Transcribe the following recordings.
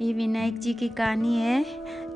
ये विनायक जी की कहानी है।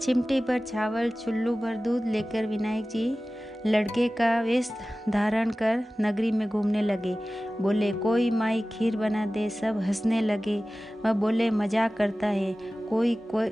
चिमटे पर चावल, चुल्लू पर दूध लेकर विनायक जी लड़के का वेश धारण कर नगरी में घूमने लगे। बोले, कोई माई खीर बना दे, सब हंसने लगे। वह बोले, मज़ाक करता है। कोई कोई,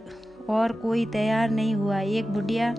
और कोई तैयार नहीं हुआ। एक बुढ़िया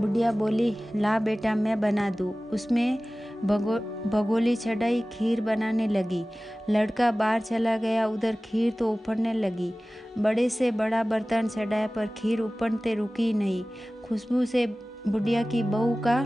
बुढ़िया बोली, ला बेटा, मैं बना दूँ। उसमें भगो, भगोली चढ़ाई खीर बनाने लगी। लड़का बाहर चला गया, उधर खीर तो उपड़ने लगी। बड़े से बड़ा बर्तन चढ़ाया पर खीर उपड़ते रुकी नहीं। खुशबू से बुढ़िया की बहू का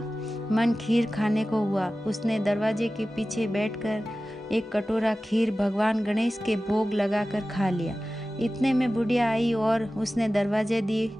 मन खीर खाने को हुआ। उसने दरवाजे के पीछे बैठकर एक कटोरा खीर भगवान गणेश के भोग लगाकर खा लिया। इतने में बुढ़िया आई और उसने दरवाजे दी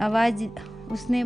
आवाज़, उसने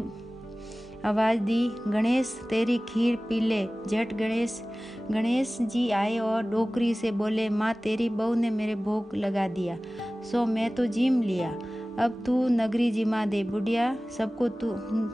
आवाज़ दी, गणेश, तेरी खीर पी ले। झट गणेश गणेश जी आए और डोकरी से बोले, माँ, तेरी बहू ने मेरे भोग लगा दिया, सो मैं तो जिम लिया। अब तू नगरी जिमा दे, बुढ़िया। सबको तू,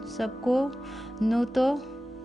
सबको नो तो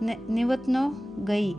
निवतनो गई।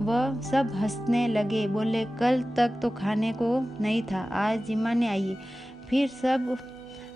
वह सब हंसने लगे, बोले, कल तक तो खाने को नहीं था, आज जिमाने आई। फिर सब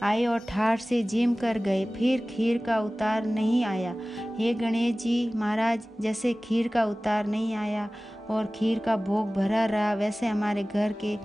आए और ठार से जिम कर गए। फिर खीर का उतार नहीं आया। हे गणेश जी महाराज, जैसे खीर का उतार नहीं आया और खीर का भोग भरा रहा, वैसे हमारे घर के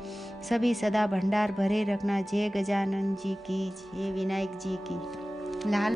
सभी सदा भंडार भरे रखना। जय गजानन जी की, जय विनायक जी की। लाल